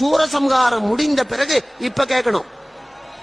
சூரசம்ஹாரம் முடிந்த பிறகு இப்ப கேட்கணும்.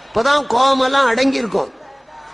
இப்பதான் கோபமெல்லாம் அடங்கி இருக்கும்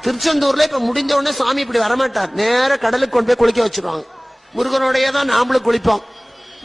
திருச்செந்தூர்ல இப்ப முடிஞ்ச உடனே சாமி இப்படி வரமாட்டார். நேர கடலுக்கு கொண்டு போய் குளிக்க வச்சிருவாங்க. முருகனோடய தான் நாமளும் குளிப்போம்.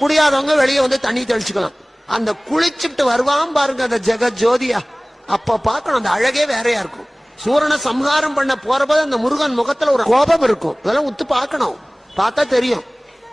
முடியாதவங்க வெளியே வந்து தண்ணி தெளிச்சுக்கலாம். அந்த குளிச்சுட்டு வருவான் பாருங்க அந்த ஜெக ஜோதியா அப்ப பார்க்கணும் அந்த அழகே வேறையா இருக்கும். சூரனை சம்ஹாரம் பண்ண போறபோது அந்த முருகன் முகத்துல ஒரு கோபம் இருக்கும். இதெல்லாம் உத்து பார்க்கணும். பார்த்தா தெரியும்.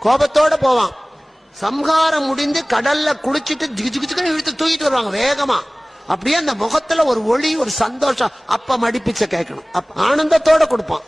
கோபத்தோட போவான். சம்ஹாரம் முடிந்து கடல்ல குளிச்சிட்டு ஜிகு ஜிகு இழுத்து தூக்கிட்டு வருவாங்க வேகமா. அப்படியே அந்த முகத்துல ஒரு ஒளி ஒரு சந்தோஷம். அப்ப மடிப்பிச்ச கேட்கணும். அப்ப ஆனந்தத்தோட கொடுப்பான்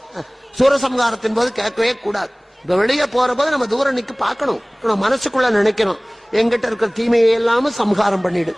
சூரசம்ஹாரத்தின் போது கேட்கவே கூடாது. இப்ப வெளியே போற போது நம்ம தூரம் நிக்க பார்க்கணும். நம்ம மனசுக்குள்ள நினைக்கணும். எங்கிட்ட இருக்கிற தீமையை எல்லாமே சம்ஹாரம் பண்ணிடு.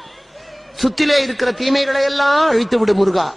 சுத்திலே இருக்கிற தீமைகளை எல்லாம் அழித்து விடு முருகா.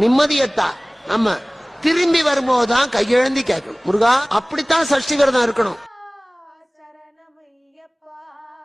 நிம்மதியத்தா. நம்ம திரும்பி வரும்போதுதான் கையெழுந்தி கேட்கணும். முருகா அப்படித்தான் சஷ்டி விரதம் இருக்கணும். apart.